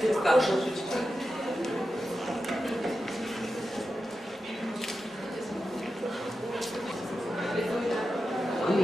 Ну,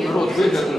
народ, выдохнули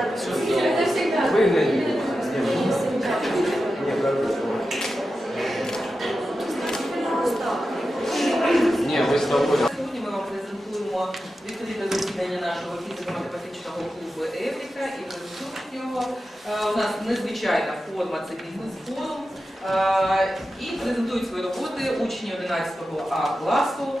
11 А класу.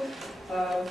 Е,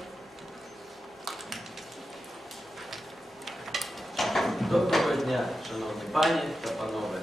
Доброго дня, шановні пані та панове.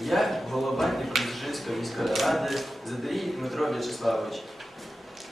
Я голова Дніпродзержинської міської ради Задарій Дмитро В'ячеславович.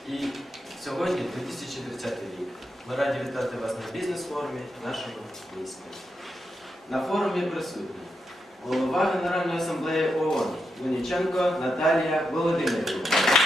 І сьогодні 2030 рік. Ми раді вітати вас на бізнес-форумі нашого міста. На форумі присутні голова Генеральної асамблеї ООН Луніченко Наталія Володимирівна.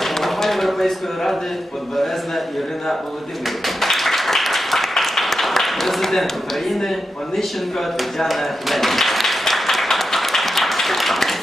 Голова Європейської ради Подберезна Ірина Володимирівна. Президент України Онищенко Тетяна Леніна.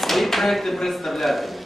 Свої проекти представлятимуть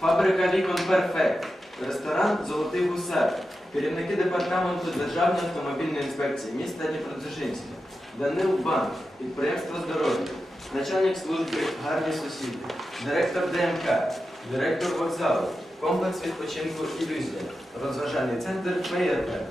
Фабрика Вікон Перфект, ресторан Золотий гусар, керівники департаменту Державної автомобільної інспекції міста Дніпродзержинська, Данил Банк, підприємство здоров'я, начальник служби гарні сусіди, директор ДМК, директор вокзалу, комплекс відпочинку Ілюзія, розважальний центр Феєрверк.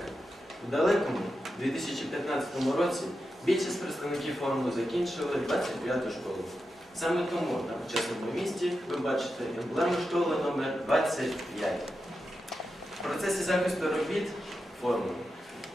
У далекому 2015 році більшість представників фонду закінчили 25-ту школу. Саме тому на почесному місті ви бачите емблему школи номер 25. В процесі захисту робіт форуму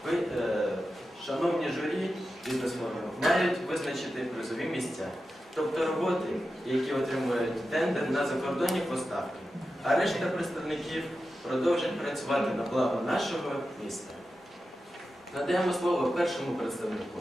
ви, е, шановні журі бізнес-форуму, мають визначити призові місця, тобто роботи, які отримують тендер на закордонні поставки, а решта представників продовжать працювати на благо нашого міста. Надаємо слово першому представнику.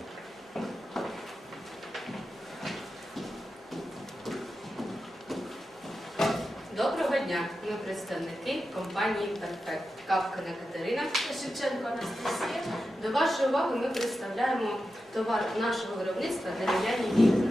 Доброго дня! Ми представники компанії Перфект. Капкина Катерина та Шевченко Анастасія. До вашої уваги ми представляємо товар нашого виробництва дерев'яні вікна.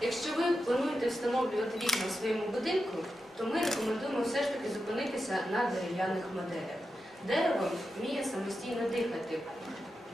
Якщо ви плануєте встановлювати вікна у своєму будинку, то ми рекомендуємо все ж таки зупинитися на дерев'яних моделях. Дерево вміє самостійно дихати,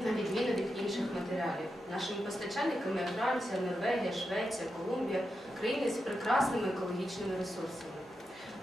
на відміну від інших матеріалів. Нашими постачальниками є Франція, Норвегія, Швеція, Колумбія, країни з прекрасними екологічними ресурсами.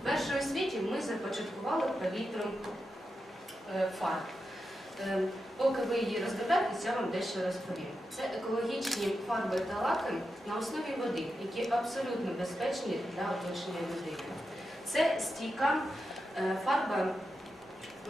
Першою у світі ми започаткували палітру е, фарб. Поки ви її розглядаєте, я вам дещо розповім. Це екологічні фарби та лаки на основі води, які абсолютно безпечні для оточення людини. Це стійка е, фарба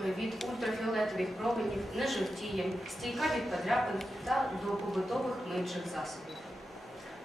е, від ультрафіолетових променів, не жовтіє, стійка від подряпин та до побутових миючих засобів.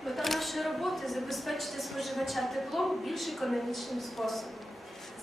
Мета нашої роботи забезпечити споживача теплом більш економічним способом.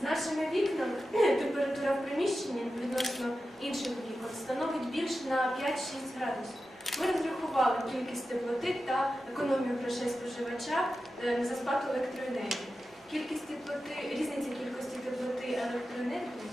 З нашими вікнами температура в приміщенні відносно інших вікон становить більше на 5-6 градусів. Ми розрахували кількість теплоти та економію грошей споживача е, за сплату електроенергії. Кількість теплоти, різниця кількості теплоти електроенергії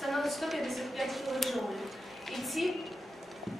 становить 155 кJ. І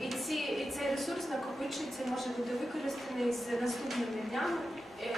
і, ці, і цей ресурс накопичується, може бути використаний з наступними днями. Е,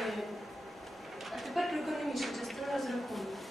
А тепер про економічну частину розрахунку.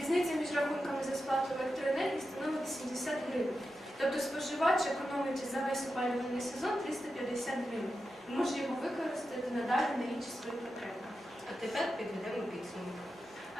Різниця між рахунками за сплату електроенергії становить 70 гривень. Тобто споживач економить за весь опалювальний сезон 350 гривень і може його використати надалі на інші свої потреби. А тепер підведемо підсумок.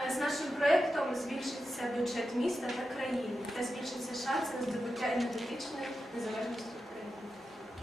Е, З нашим проєктом збільшиться бюджет міста та країни та збільшиться шанси на здобуття енергетичної незалежності України.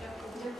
Дякую.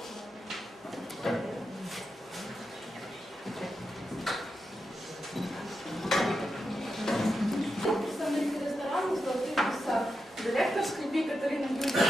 представники ресторану Золотий Гусак, директор скрипі Катерина Юрійовна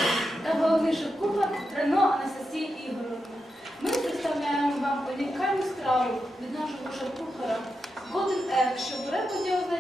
та головний шеф-кухар Рено Анастасія Ігоровна. Ми представляємо вам унікальну страву від нашого шеф-кухара Golden Egg, що в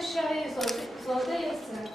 означає «золоте- золоте яйце.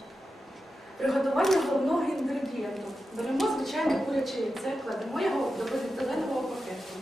Приготування головного інгредієнту. Беремо звичайне куряче яйце, кладемо його до поліетиленового пакету.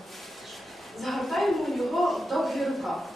Загортаємо його в довгий рукав.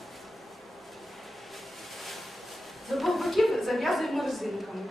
З обох боків зав'язуємо резинками.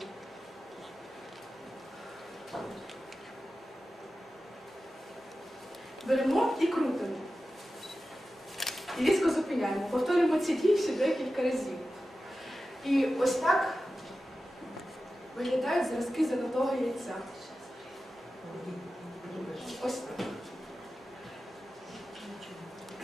Беремо і крутимо. і різко зупиняємо. Повторюємо ці дії ще декілька разів. І ось так виглядають зразки золотого яйця. Ось так.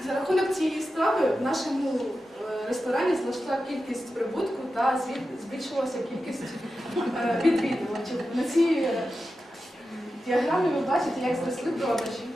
За рахунок цієї страви в нашому е, ресторані зросла кількість прибутку та збільшилася кількість е, відвідувачів. На цій е, діаграмі ви бачите, як зросли продажі,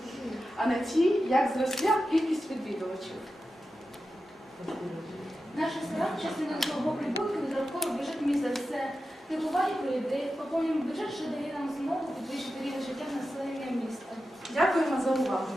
а на цій як зросла кількість відвідувачів. Наш ресторан частину свого прибутку відраховує бюджет міста. Це теплування про ідеї, поповнюємо бюджет, що дає нам змогу підвищити рівень життя населення міста. Дякуємо за увагу.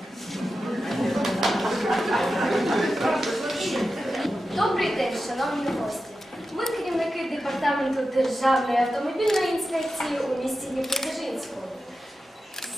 Добрий день, шановні гості. Ми керівники департаменту Державної автомобільної інспекції у місті Дніпродзержинську.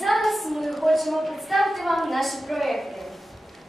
Зараз ми хочемо представити вам наші проекти.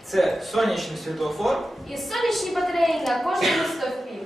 Це сонячний світлофор. І сонячні батареї на кожному стовпі.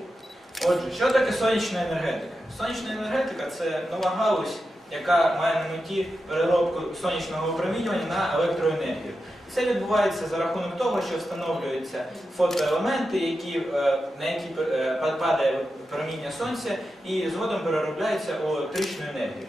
Отже, що таке сонячна енергетика? Сонячна енергетика це нова галузь, яка має на меті переробку сонячного випромінювання на електроенергію. Це відбувається за рахунок того, що встановлюються фотоелементи, які, е, на які е, падає проміння сонця і згодом переробляються у електричну енергію.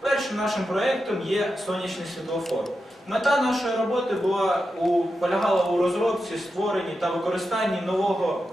Першим нашим проєктом є сонячний світлофор. Мета нашої роботи була у, полягала у розробці, створенні та використанні нового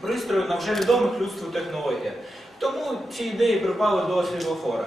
пристрою на вже відомих людству технологіях. Тому ці ідеї припали до світлофора.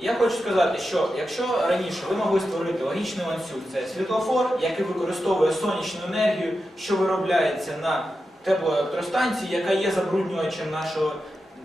Я хочу сказати, що якщо раніше ви могли створити логічний ланцюг, це світлофор, який використовує сонячну енергію, що виробляється на теплоелектростанції, яка є забруднювачем нашої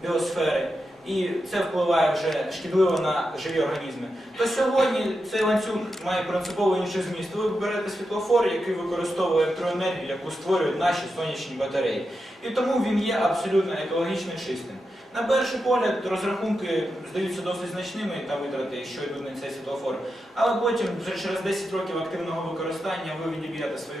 біосфери, і це впливає вже шкідливо на живі організми, то сьогодні цей ланцюг має принципово інший зміст. Ви берете світлофор, який використовує електроенергію, яку створюють наші сонячні батареї. І тому він є абсолютно екологічно чистим. На перший погляд розрахунки здаються досить значними та витрати, що йдуть на цей світлофор. Але потім, вже через 10 років активного використання, ви відіб'єте свої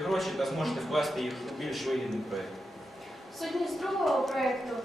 гроші та зможете вкласти їх у більш вигідний проєкт. Сутність другого проєкту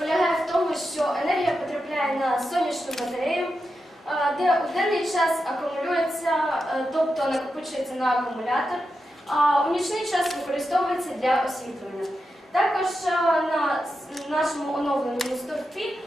полягає в тому, що енергія потрапляє на сонячну батарею, е, де у денний час акумулюється, е, тобто накопичується на акумулятор, а у нічний час використовується для освітлення. Також е, на нашому оновленому стовпі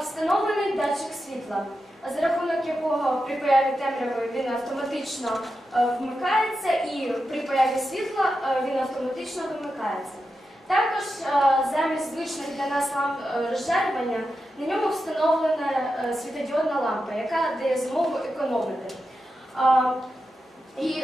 встановлений датчик світла, за рахунок якого при появі темряви він автоматично вмикається і при появі світла він автоматично вимикається. Також е, замість звичних для нас ламп е, розжарювання на ньому встановлена е, світодіодна лампа, яка дає змогу економити. І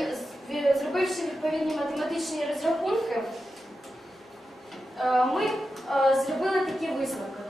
зробивши відповідні математичні розрахунки, ми зробили такі висновки,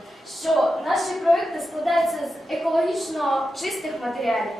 що наші проекти складаються з екологічно чистих матеріалів.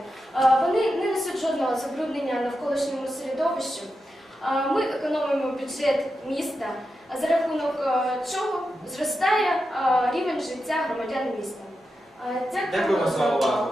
Вони не несуть жодного забруднення навколишньому середовищу. Ми економимо бюджет міста, за рахунок е, чого зростає е, рівень життя громадян міста. Е, Дякуємо за увагу.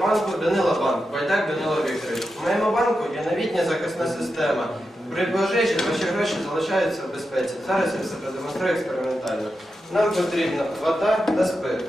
Банку Данила Банк, Байдак Данило Вікторович. У моєму банку є новітня захисна система. При пожежі ваші гроші залишаються в безпеці. Зараз я все продемонструю експериментально. Нам потрібна вода та спирт.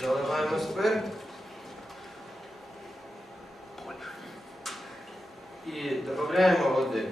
Заливаємо спирт. Добавляем воды.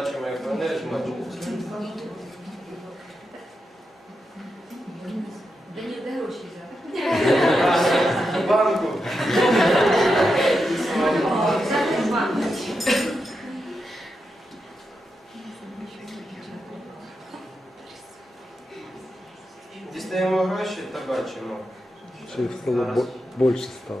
Больше стало.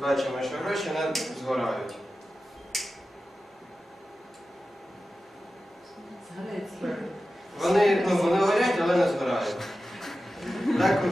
Бачимо, що гроші не згорають. Вони, ну, вони горять, але не згорають. Так,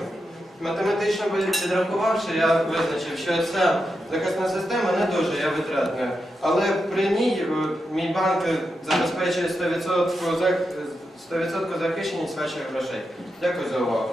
математично підрахувавши, я визначив, що ця захисна система не дуже є витратною. Але при ній е, мій банк забезпечує 100% зах- 100% захищеність ваших грошей. Дякую за увагу.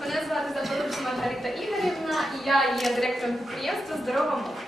Мене звати Запорожна я є директором підприємства Здорова молодь.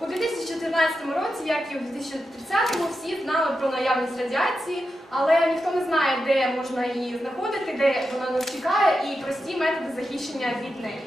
У 2014 році, як і у 2030, всі знали про наявність радіації, але ніхто не знає, де можна її знаходити, де вона нас чекає, і прості методи захищення від неї.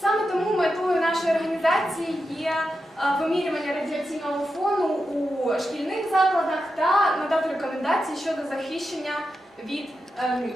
Саме тому метою нашої організації є е, вимірювання радіаційного фону у шкільних закладах та надати рекомендації щодо захищення від е,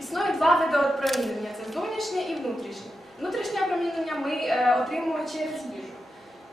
Існує два види опромінення це зовнішнє і внутрішнє. Внутрішнє опромінення ми е, отримуємо через їжу.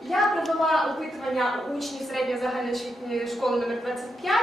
Я провела опитування у учнів середньої загальноосвітньої школи номер 25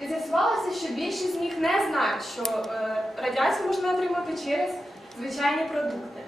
і з'ясувалося, що більшість з них не знають, що е, радіацію можна отримати через звичайні продукти.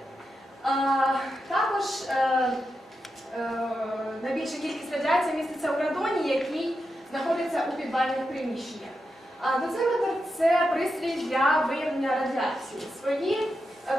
Також е, е, найбільша кількість радіації міститься у радоні, який знаходиться у підвальних приміщеннях. Дозиметр це пристрій для виявлення радіації. Свої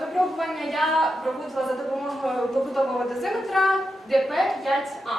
випробування я проводила за допомогою побутового дозиметра ДП-5А.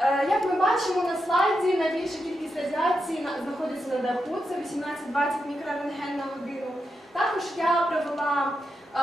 Е, Як ми бачимо на слайді, найбільша кількість радіації знаходиться на даху, це 18-20 мікрорентген на годину. Також я провела е,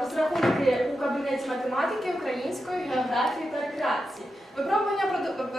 розрахунки у кабінеті математики, української, географії та рекреації. Випробування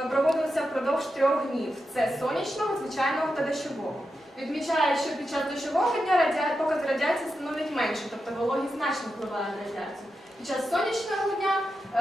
проводилося впродовж трьох днів: це сонячного, звичайного та дощового. Відмічаю, що під час дощового дня радіа... показ радіації становить менше, тобто вологість значно впливає на радіацію. Під час сонячного дня е,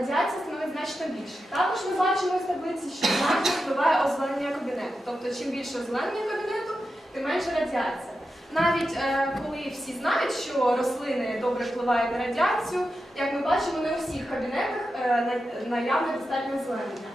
радіація становить значно більше. Також ми бачимо з таблиці, що значно впливає озеленення кабінету. Тобто, чим більше озеленення кабінету, тим менше радіація. Навіть е, коли всі знають, що рослини добре впливають на радіацію, як ми бачимо, не у всіх кабінетах е, наявне достатньо озеленення.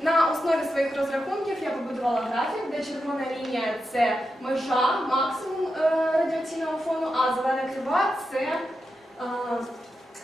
На основі своїх розрахунків я побудувала графік, де червона лінія це межа, максимум радіаційного фону, а зелена крива це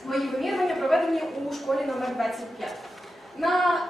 мої вимірювання, проведені у школі номер 25. На,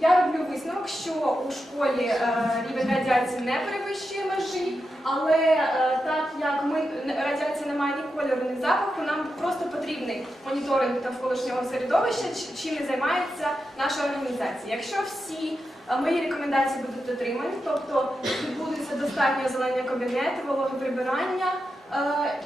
я роблю висновок, що у школі е, рівень радіації не перевищує межі, але е, так як ми радіація не має ні кольору, ні запаху, нам просто потрібний моніторинг навколишнього середовища, чим і займається наша організація. Якщо всі е, мої рекомендації будуть дотримані, тобто відбудеться достатньо озеленення кабінету, вологе прибирання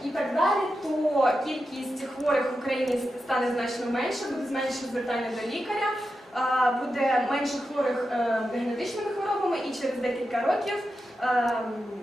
і так далі, то кількість хворих в Україні стане значно менше, буде зменшено звертання до лікаря, е, буде менше хворих е, генетичними хворобами, і через декілька років е,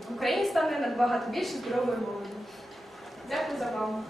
в Україні стане набагато більше здорової молоді. Дякую за увагу.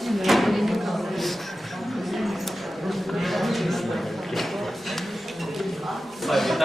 Слав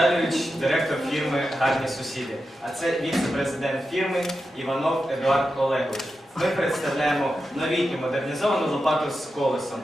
Віталійович, директор фірми Гарні сусіди. А це віце-президент фірми Іванов Едуард Олегович. Ми представляємо новітню модернізовану лопату з колесом,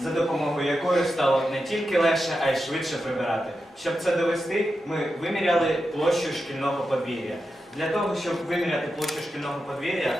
за допомогою якої стало не тільки легше, а й швидше прибирати. Щоб це довести, ми виміряли площу шкільного подвір'я. Для того, щоб виміряти площу шкільного подвір'я,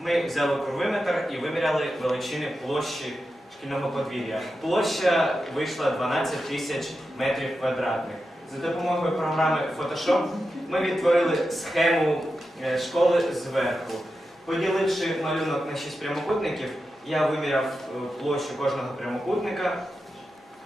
ми взяли курвиметр і виміряли величини площі шкільного подвір'я. Площа вийшла 12 тисяч метрів квадратних. За допомогою програми Photoshop ми відтворили схему е, школи зверху. Поділивши малюнок на 6 прямокутників, я виміряв е, площу кожного прямокутника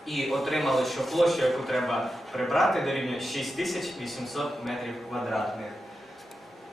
і отримали, що площу, яку треба прибрати, дорівнює 6800 метрів квадратних.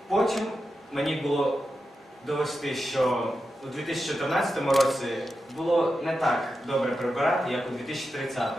Потім мені було довести, що у 2014 році було не так добре прибирати, як у 2030.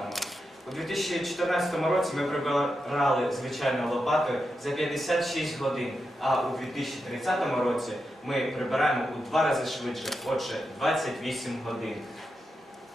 У 2014 році ми прибирали звичайною лопатою за 56 годин, а у 2030 році ми прибираємо у два рази швидше, отже, 28 годин.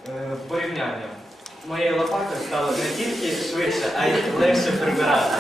Е, Порівняння. Моєю лопатою стало не тільки швидше, а й легше прибирати.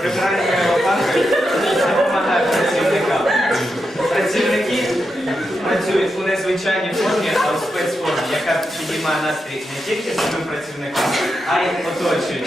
Прибирання моєю лопатою допомагає працівникам. Працівники працюють у незвичайній формі, а у спецформі, яка підіймає настрій не тільки самим працівникам, а й оточуючим.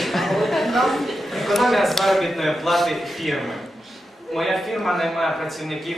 Економія заробітної плати фірми. Моя фірма наймає працівників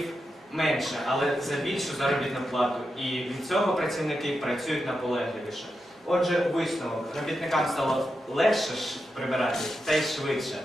менше, але за більшу заробітну плату. І від цього працівники працюють наполегливіше. Отже, висновок. Робітникам стало легше прибирати та й швидше.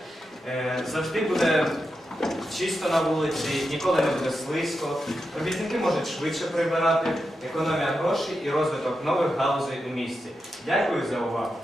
Е, Завжди буде чисто на вулиці, ніколи не буде слизько, робітники можуть швидше прибирати, економія грошей і розвиток нових галузей у місті. Дякую за увагу.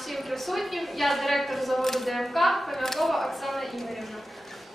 всім присутнім. Я директор заводу ДМК Пам'ятова Оксана Ігорівна.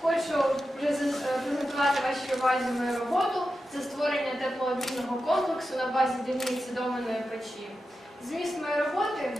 Хочу е, презентувати вашій увазі мою роботу комплексу на базі дільниці доменної печі. Зміст моєї роботи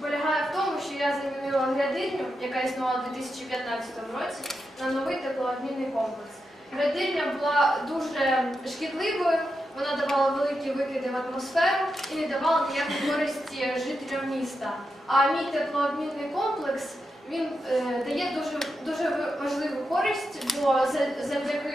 полягає в тому, що я замінила грядильню, яка існувала у 2015 році, на новий теплообмінний комплекс. Грядильня була дуже шкідливою, вона давала великі викиди в атмосферу і не давала ніякої користі жителям міста. А мій теплообмінний комплекс він е, дає дуже, дуже важливу користь, бо за- завдяки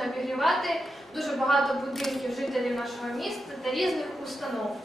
можна обігрівати дуже багато будинків жителів нашого міста та різних установ.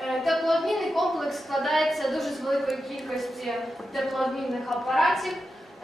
Е, Теплообмінний комплекс складається дуже з великої кількості теплообмінних апаратів.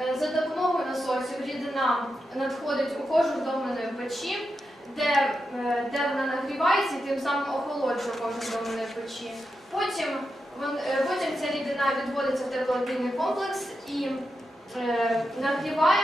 Е, За допомогою насосів рідина надходить у кожу доменної печі, де, е, де вона нагрівається і тим самим охолоджує кожу доменної печі. Потім, потім ця рідина відводиться в теплообмінний комплекс і е, нагріває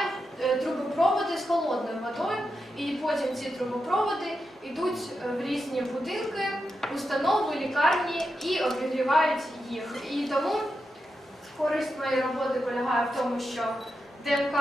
трубопроводи з холодною водою, і потім ці трубопроводи йдуть е, в різні будинки, установи, лікарні і обігрівають їх. І тому користь моєї роботи полягає в тому, що ДМК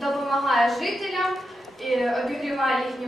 допомагає жителям, обігріває їхні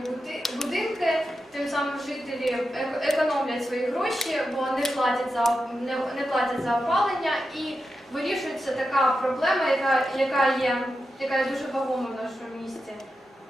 будинки, тим самим жителі економлять свої гроші, бо не платять за не, не платять за опалення і вирішується така проблема, яка, яка є яка є дуже вагома в нашому місті.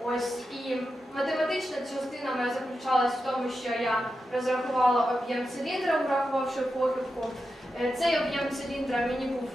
Ось і математична частина моя заключалась в тому, що я розрахувала об'єм циліндра, врахувавши похибку. Е, Цей об'єм циліндра мені був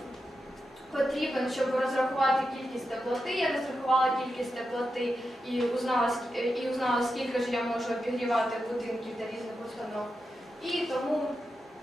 потрібен, щоб розрахувати кількість теплоти. Я розрахувала кількість теплоти і узнала, е, і узнала, скільки ж я можу обігрівати будинків та різних установ. І тому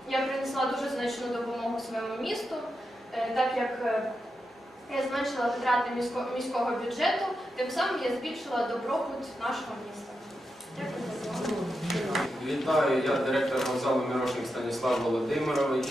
я принесла дуже значну допомогу своєму місту, е, так як я зменшила витрати місько- міського бюджету, тим самим я збільшила добробут нашого міста. Дякую. Вітаю, я директор вокзалу Мирошник Станіслав Володимирович.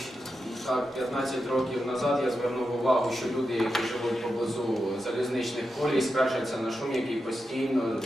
Так, 15 років назад я звернув увагу, що люди, які живуть поблизу залізничних колій, скаржаться на шум, який постійно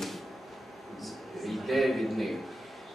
йде від них.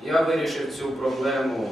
Я вирішив цю проблему.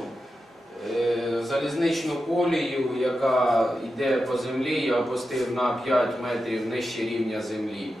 Е, Залізничну колію, яка йде по землі, я опустив на 5 метрів нижче рівня землі.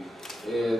Е,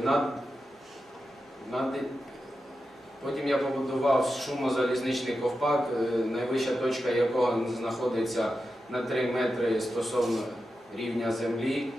Потім я побудував шумозалізничний ковпак, е, найвища точка якого знаходиться на 3 метри стосовно рівня землі.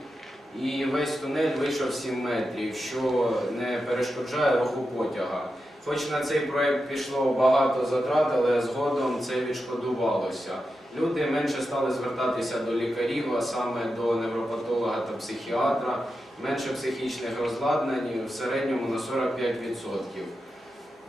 І весь тунель вийшов 7 метрів, що не перешкоджає руху потяга. Хоч на цей проект пішло багато затрат, але згодом це відшкодувалося. Люди менше стали звертатися до лікарів, а саме до невропатолога та психіатра, менше психічних розладнань в середньому на 45%.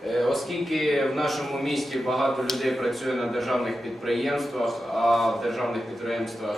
Е, Оскільки в нашому місті багато людей працює на державних підприємствах, а в державних підприємствах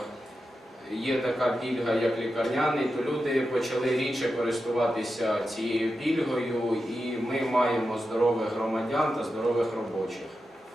є така пільга, як лікарняний, то люди почали рідше користуватися цією пільгою, і ми маємо здорових громадян та здорових робочих.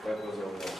Дякую за увагу.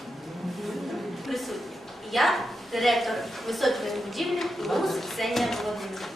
присутні. Я директор високої будівлі ВУЗ Ксенія Володимирівна.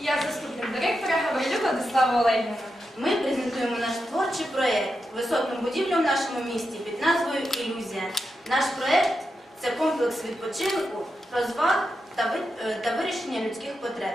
Я заступник директора Гаврилюк Владислава Олегівна. Ми презентуємо наш творчий проєкт високим будівлям в нашому місті під назвою Ілюзія. Наш проєкт це комплекс відпочинку, розваг та, е, та вирішення людських потреб.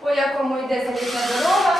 по якому йде залізна дорога,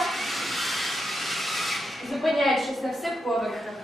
зупиняючись на всіх поверхах.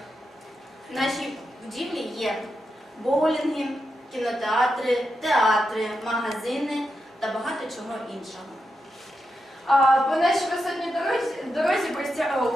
В нашій будівлі є боулінги, кінотеатри, театри, магазини та багато чого іншого. А по нашій висотній дорозі, дорозі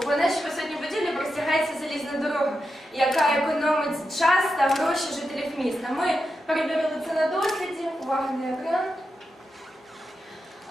по нашій висотній будівлі простягається залізна дорога, яка економить час та гроші жителів міста. Ми перевірили це на досліді, увага на екран.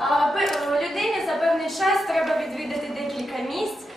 О, людині за певний час треба відвідати декілька місць.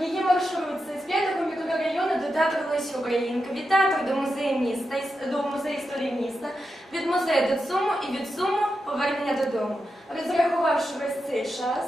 Її маршрут з п'ятого мікрорайону до театру Лесі Українки, від театру до музею міста, до музею історії міста, від музею до ЦУМу і від ЦУМу повернення додому. Розрахувавши весь цей час,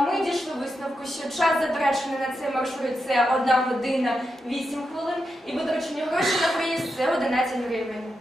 ми дійшли висновку, що час затрачений на цей маршрут це 1 година 8 хвилин, і витрачені гроші на проїзд це 11 гривень.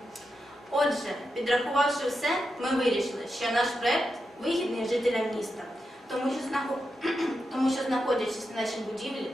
Отже, підрахувавши все, ми вирішили, що наш проект вигідний жителям міста, тому що, знаходячись в нашій будівлі,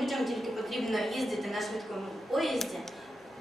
людям, тільки потрібно їздити на швидкому поїзді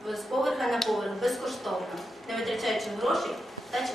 з поверха на поверх безкоштовно, не витрачаючи грошей та часу.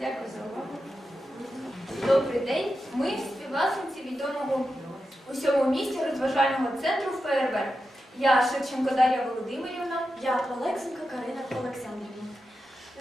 Дякую за увагу. Добрий день. Ми співвласниці відомого у сьомому місті розважального центру «Фейерверк». Я Шевченко Дар'я Володимирівна. Я Олексенко Карина Олександрівна.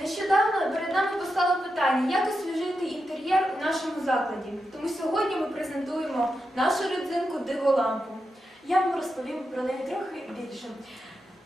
Нещодавно перед нами постало питання, як освіжити інтер'єр у нашому закладі. Тому сьогодні ми презентуємо нашу родзинку диволампу. Я вам розповім про неї трохи більше.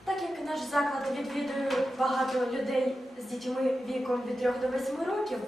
Так як наш заклад відвідує багато людей з дітьми віком від 3 до 8 років,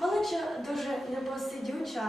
малеча дуже непосидюча,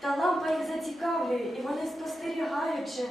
та лампа їх зацікавлює, і вони спостерігаючи,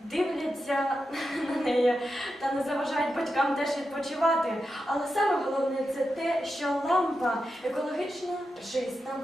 дивляться на неї та не заважають батькам теж відпочивати. Але саме головне це те, що лампа екологічно чиста.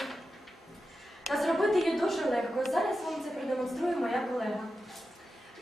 Та зробити її дуже легко. Зараз вам це продемонструє моя колега.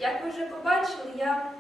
Як ви вже побачили, я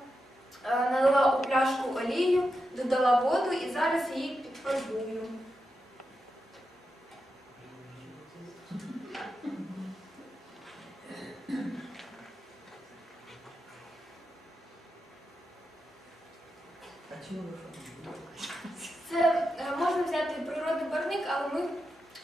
е, налила у пляшку олію, додала воду і зараз її підфарбую. Це е, можна взяти природний барвник, але ми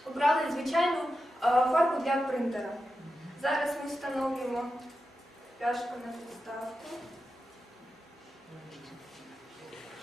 обрали звичайну е, фарбу для принтера. Зараз ми встановлюємо пляшку на підставку.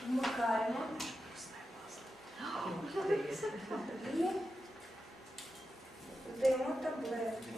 Вмикаємо. І додаємо таблетки.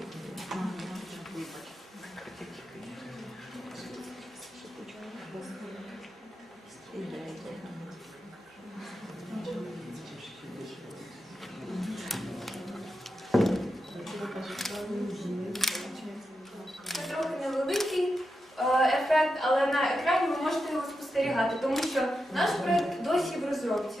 Це трохи невеликий е, ефект, але на екрані ви можете його спостерігати, тому що наш проект досі в розробці.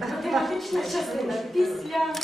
Математична частина. Після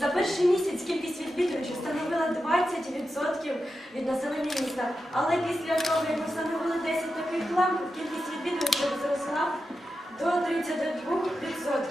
за перший місяць кількість відвідувачів становила 20% від населення міста. Але після того, як ми встановили 10 таких ламп, кількість відвідувачів зросла до 32%.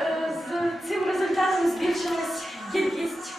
Е, З цим результатом збільшилась кількість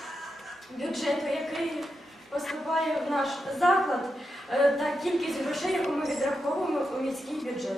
бюджету, який поступає в наш заклад, е, та кількість грошей, яку ми відраховуємо у міський бюджет.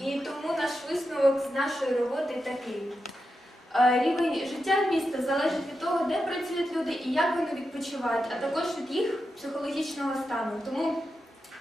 І тому наш висновок з нашої роботи такий. Е, Рівень життя міста залежить від того, де працюють люди і як вони відпочивають, а також від їх психологічного стану. Тому,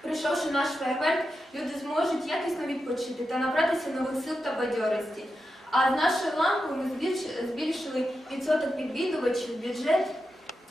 прийшовши наш фейерверк, люди зможуть якісно відпочити та набратися нових сил та бадьорості. А з нашою лампою ми збільшили відсоток відвідувачів, бюджет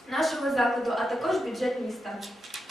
нашого закладу, а також бюджет міста.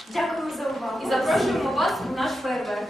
Дякую за увагу. І запрошуємо вас у наш фейерверк.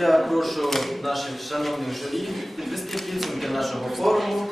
Я прошу наших шановних журі підвести підсумки нашого форуму.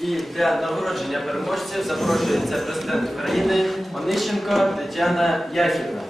І для нагородження переможців запрошується президент України Онищенко Тетяна Яхівна.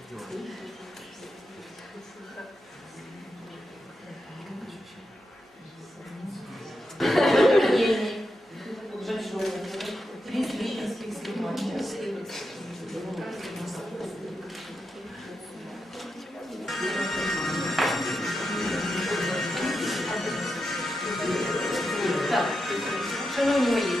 Шановні мої,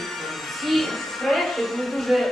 ці проекти були дуже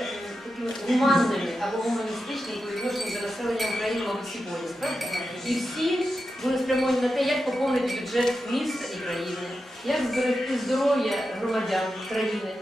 гуманними або гуманістичними по відношенню до населення України, поліс, правда? І всі були спрямовані на те, як поповнити бюджет міста і країни, як зберегти здоров'я громадян країни.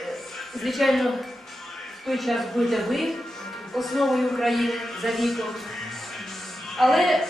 Е, Звичайно, в той час будете ви основою України за віком. Але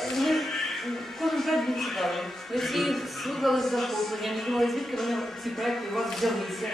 кожен проект був цікавий. Ми всі слухали з захопленням, думали, звідки вони ці проекти у вас взялися.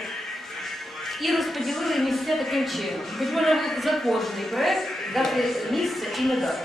І розподілили місця таким чином. Хоч можна за кожний проект дати місце і медаль.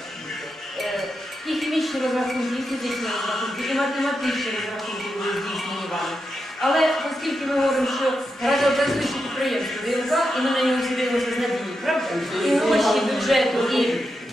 Е, І хімічні розрахунки, і фізичні розрахунки, і математичні розрахунки були здійснені вами. Але оскільки ми говоримо, що радіопрацююче підприємство ДМК, і ми на нього дивимося з надією, правда? І гроші бюджету, і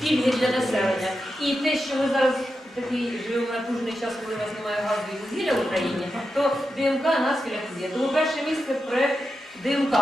пільги для населення. І те, що ми зараз такий живемо напружений час, коли у нас немає газу і вугілля в Україні, то ДМК нас врятує. Тому перше місце проект ДМК.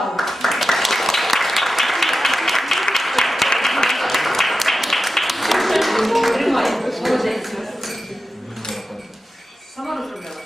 Сама розробляла?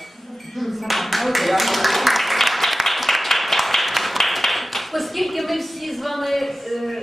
Оскільки ми всі з вами е,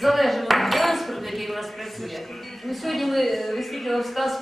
залежимо від транспорту, який у нас працює, ну, сьогодні ми е, висвітлював сказ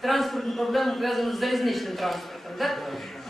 транспортну проблему пов'язану з залізничним транспортом. Так?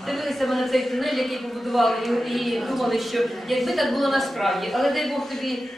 Дивилися ми на цей тунель, який побудували, і, і думали, що якби так було насправді, але дай Бог тобі,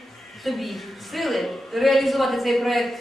тобі сили реалізувати цей проект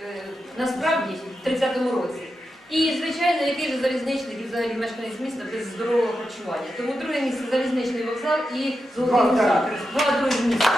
е, насправді в 30-му році. І, звичайно, який же залізничник і взагалі мешканець міста без здорового харчування. Тому друге місце залізничний вокзал і золотий гусак. Два другі місця.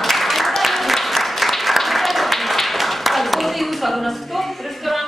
Так, золотий у нас хто? Ресторан.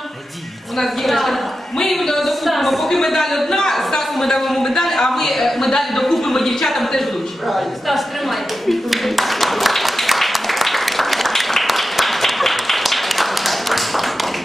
У нас дівчата. Ми їм докупимо, поки медаль одна, Стасу ми дамо медаль, а ми е, медаль докупимо дівчатам теж лучше. Стас, тримайте.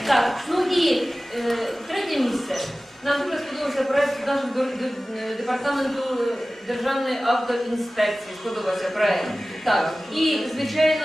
Так, ну і е, третє місце. Нам дуже сподобався проект нашого дор- до- е, департаменту Державної автоінспекції. Сподобався проект. Так, і звичайно,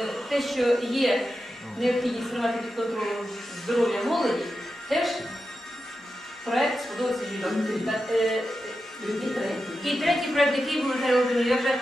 е, те, що є необхідність тримати під контролем здоров'я молоді, теж проект сподобався е, І третій проект, який був Наталя Володимирівна, я вже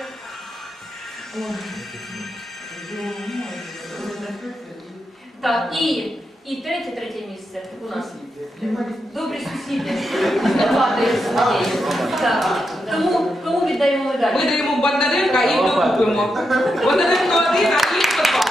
Так, і, і третє, третє місце у нас. Добрі сусіди. Так. Тому кому віддаємо медаль? Ми даємо Бондаренка і докупимо. Бондаренко один, а Київська два.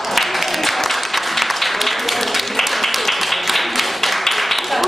Так.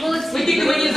Молодці. Ви тільки мені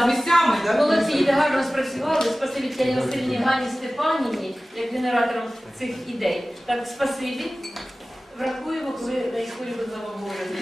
залишите місцями. да? Молодці, і гарно спрацювали. Спасибі Тетяні Васильівні Гані Степаніні, як генератором цих ідей. Так, спасибі. Врахуємо, коли на історію будемо говорити.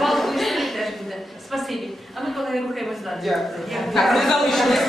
Бал історії теж буде. Спасибі. А ми, колеги, рухаємось далі. Так, не залишились.